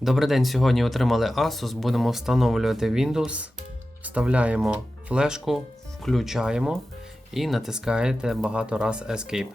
Добрий день, сьогодні отримали Asus, будемо встановлювати Windows. Вставляємо флешку, включаємо і натискаєте багато раз Escape.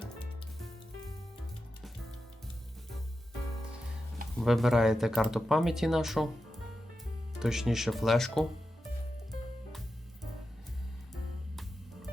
Вибираєте карту пам'яті нашу, точніше флешку.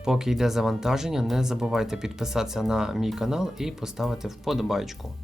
Поки йде завантаження, не забувайте підписатися на мій канал і поставити вподобайку.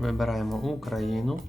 Вибираємо Україну.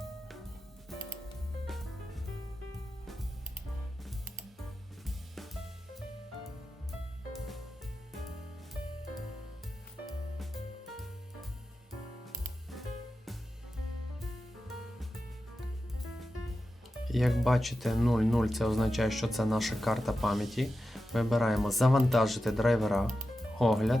Як бачите, 0,0 це означає, що це наша карта пам'яті. Вибираємо Завантажити драйвера, огляд.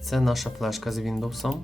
Це наша флешка з Windows.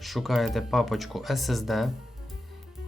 Шукаєте папочку SSD.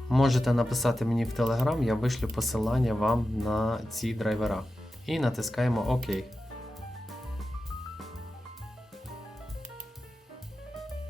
Можете написати мені в Telegram, я вишлю посилання вам на ці драйвера. І натискаємо ОК.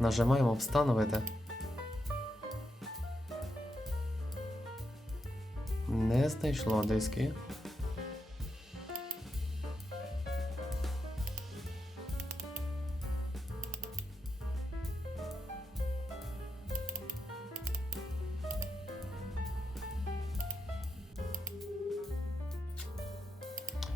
Нажимаємо Встановити. Не знайшло диски.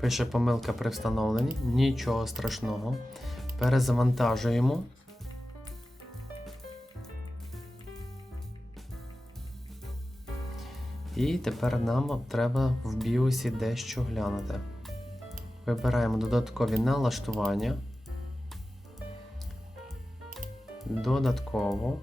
Пише помилка при встановленні, нічого страшного. Перезавантажуємо. І тепер нам треба в біосі дещо глянути. Вибираємо додаткові налаштування. Додатково.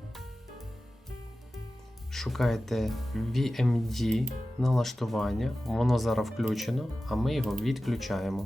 Шукаєте VMD налаштування, воно зараз включено, а ми його відключаємо.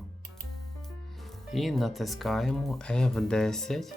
І натискаємо F10,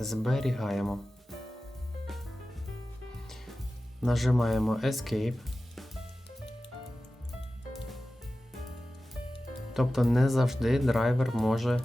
зберігаємо. Нажимаємо Escape. Тобто не завжди драйвер може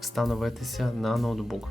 встановитися на ноутбук.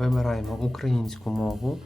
Вибираємо українську мову.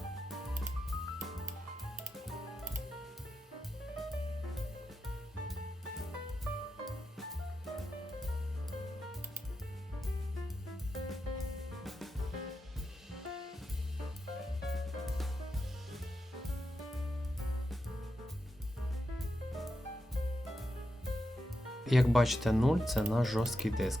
Як бачите, 0 це наш жорсткий диск.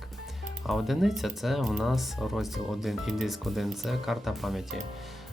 А одиниця це у нас розділ 1 і диск 1 це карта пам'яті.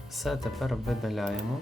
Все тепер видаляємо.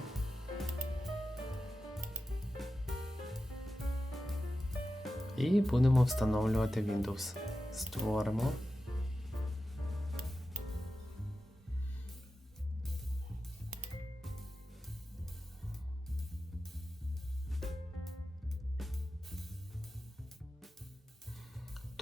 І будемо встановлювати Windows. Створимо.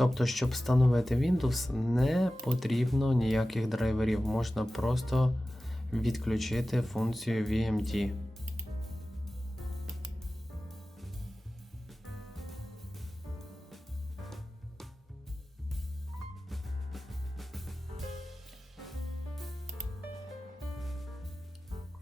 Тобто, щоб встановити Windows, не потрібно ніяких драйверів, можна просто відключити функцію VMD.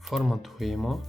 Форматуємо.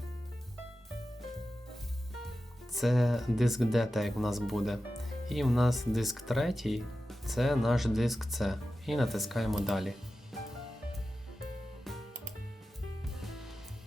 Це диск D, як в нас буде. І в нас диск третій, це наш диск C. І натискаємо далі.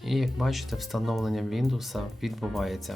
І як бачите, встановлення Windows відбувається.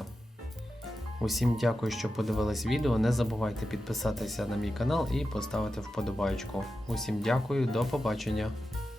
Усім дякую, що подивились відео. Не забувайте підписатися на мій канал і поставити вподобайку. Усім дякую, до побачення!